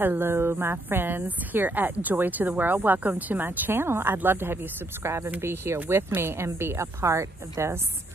Hello, my friends here at Joy to the World. Welcome to my channel. I'd love to have you subscribe and be here with me and be a part of this.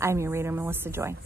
I'm your reader, Melissa Joy.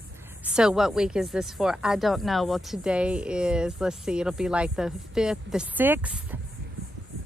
So what week is this for? I don't know. Well, today is, let's see, it'll be like the 5th, the 6th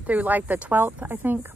through like the 12th, I think,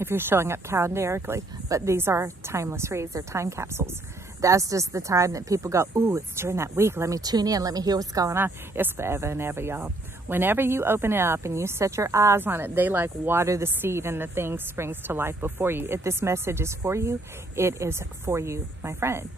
if you're showing up calendarically. But these are timeless reads. They're time capsules that's just the time that people go, ooh, it's during that week. Let me tune in. Let me hear what's going on. It's forever and ever, y'all. Whenever you open it up and you set your eyes on it, they like water the seed and the thing springs to life before you. If this message is for you, it is for you, my friend.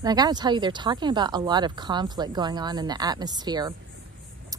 And I got to tell you, they're talking about a lot of conflict going on in the atmosphere.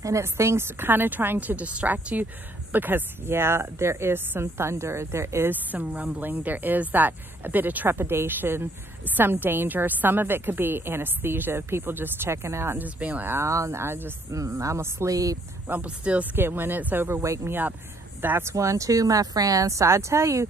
And it's things kind of trying to distract you because yeah, there is some thunder, there is some rumbling, there is that a bit of trepidation, some danger. Some of it could be anesthesia, people just checking out and just being like, oh, I just, mm, I'm asleep, Rumpelstiltskin, when it's over, wake me up. That's one too, my friends. So I tell you,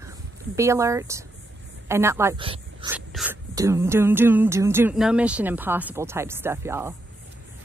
be alert and not like, doom, doom, doom, doom, doom. No mission impossible type stuff, y'all.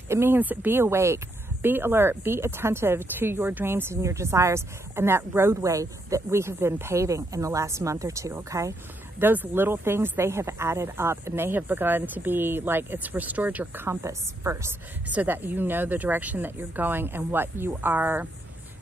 It means be awake be alert, be attentive to your dreams and your desires and that roadway that we have been paving in the last month or two, okay? Those little things, they have added up and they have begun to be like, it's restored your compass first so that you know the direction that you're going and what you are,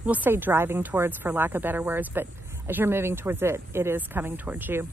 we'll say driving towards for lack of better words, but as you're moving towards it, it is coming towards you.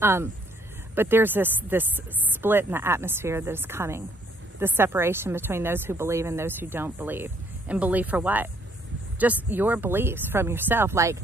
Um, but there's this, this split in the atmosphere that is coming the separation between those who believe and those who don't believe. And believe for what? Just your beliefs from yourself. Like,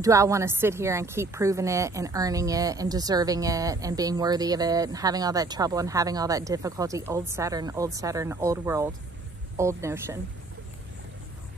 do I want to sit here and keep proving it and earning it and deserving it and being worthy of it and having all that trouble and having all that difficulty? Old Saturn, old Saturn, old world, old notion.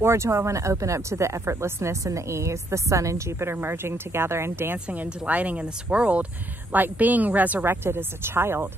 Or do I want to open up to the effortlessness and the ease, the sun and Jupiter merging together and dancing and delighting in this world, like being resurrected as a child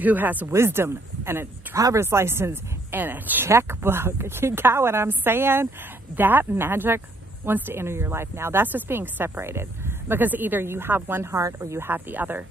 who has wisdom and a driver's license and a checkbook. You got what I'm saying? That magic wants to enter your life now. That's just being separated because either you have one heart or you have the other.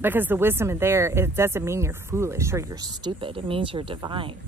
Because the wisdom in there, it doesn't mean you're foolish or you're stupid. It means you're divine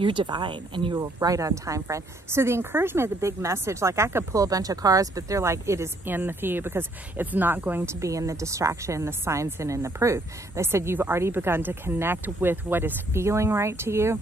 you're divine and you are right on time, friend. So the encouragement, the big message, like I could pull a bunch of cards, but they're like, it is in the few because it's not going to be in the distraction, the signs, and in the proof. They said you've already begun to connect with what is feeling right to you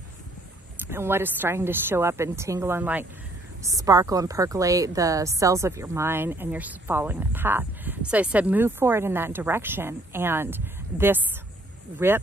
and what is starting to show up and tingle and like sparkle and percolate the cells of your mind and you're following that path. So I said, move forward in that direction. And this rip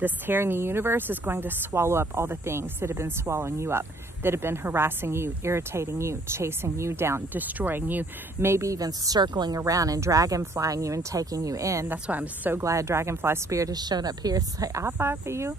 this tear in the universe is going to swallow up all the things that have been swallowing you up, that have been harassing you, irritating you, chasing you down, destroying you, maybe even circling around and dragonflying you and taking you in. That's why I'm so glad Dragonfly Spirit has shown up here. Say, I fight for you.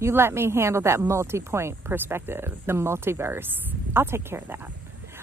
You let me handle that multi-point perspective, the multiverse. I'll take care of that.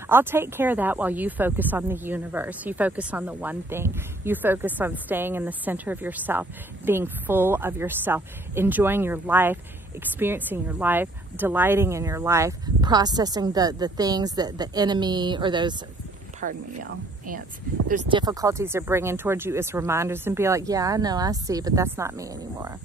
I'll take care of that while you focus on the universe. You focus on the one thing. You focus on staying in the center of yourself, being full of yourself, enjoying your life, experiencing your life, delighting in your life, processing the, the things that the enemy or those, pardon me, y'all, ants, those difficulties they're bringing towards you as reminders and be like, yeah, I know, I see, but that's not me anymore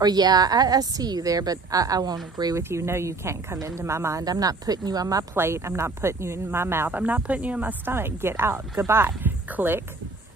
or yeah, I, I, see you there, but I, I, won't agree with you. No, you can't come into my mind. I'm not putting you on my plate. I'm not putting you in my mouth. I'm not putting you in my stomach. Get out. Goodbye. Click.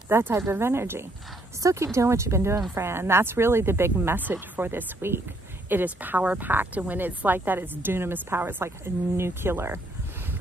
That type of energy. Still keep doing what you've been doing, friend. That's really the big message for this week. It is power packed. And when it's like that, it's dunamis power. It's like nuclear.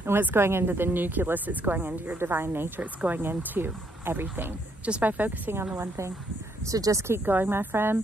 And when it's going into the nucleus, it's going into your divine nature. It's going into everything just by focusing on the one thing. So just keep going, my friend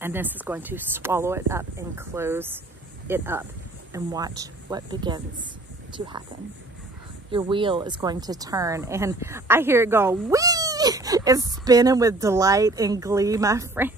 and this is going to swallow it up and close it up and watch what begins to happen. Your wheel is going to turn and I hear it go, wee! It's spinning with delight and glee, my friend.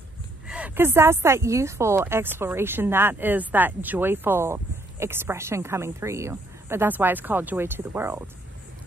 Because that's that youthful exploration. That is that joyful expression coming through you. But that's why it's called Joy to the World.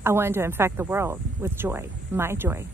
I wanted to infect the world with joy, my joy,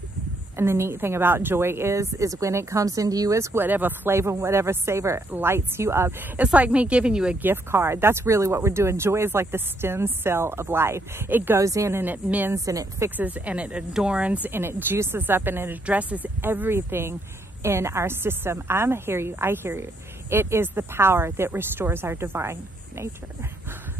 and the neat thing about joy is, is when it comes into you, it's whatever flavor, whatever savor lights you up. It's like me giving you a gift card. That's really what we're doing. Joy is like the stem cell of life. It goes in and it mends and it fixes and it adorns and it juices up and it addresses everything in our system. I'm hear you. I hear you. It is the power that restores our divine nature.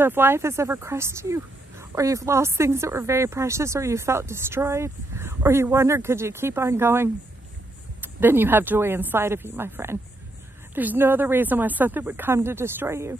so if life has ever crushed you, or you've lost things that were very precious, or you felt destroyed, or you wondered, could you keep on going? Then you have joy inside of you, my friend. There's no other reason why something would come to destroy you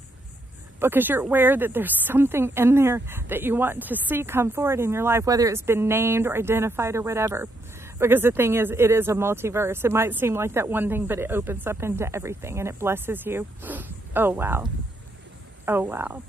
because you're aware that there's something in there that you want to see come forward in your life, whether it's been named or identified or whatever. Because the thing is, it is a multiverse. It might seem like that one thing, but it opens up into everything and it blesses you. Oh, wow. Oh, wow.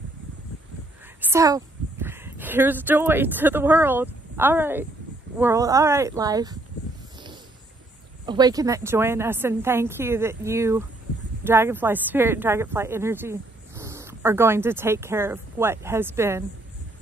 So here's joy to the world. All right, world. All right, life. Awaken that joy in us and thank you that you, Dragonfly Spirit, Dragonfly Energy, are going to take care of what has been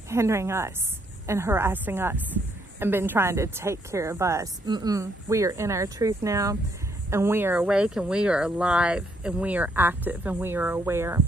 hindering us and harassing us and been trying to take care of us. Mm -mm. We are in our truth now and we are awake and we are alive and we are active and we are aware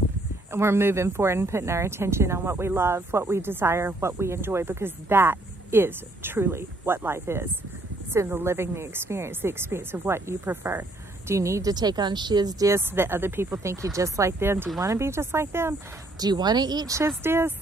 we're moving forward and putting our attention on what we love, what we desire, what we enjoy, because that is truly what life is. It's in the living the experience, the experience of what you prefer. Do you need to take on shiz dis that other people think you just like them? Do you want to be just like them? Do you want to eat shiz dis?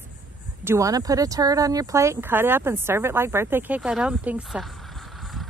Do you want to put a turd on your plate and cut it up and serve it like birthday cake? I don't think so.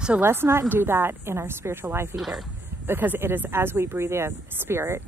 So let's not do that in our spiritual life either, because it is as we breathe in spirit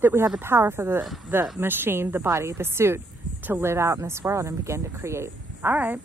that we have the power for the, the machine, the body, the suit to live out in this world and begin to create. All right.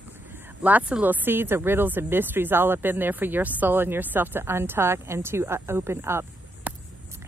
Lots of little seeds of riddles and mysteries all up in there for your soul and yourself to untuck and to uh, open up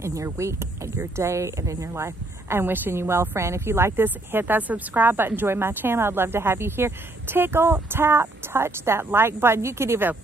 in your week and your day and in your life. I'm wishing you well, friend. If you like this, hit that subscribe button, join my channel. I'd love to have you here. Tickle, tap, touch that like button. You can even,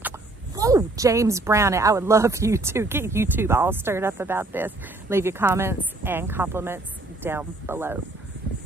oh, James Brown I would love you to get YouTube all stirred up about this. Leave your comments and compliments down below.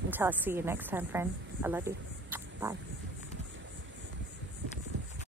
Until I see you next time, friend. I love you. Bye.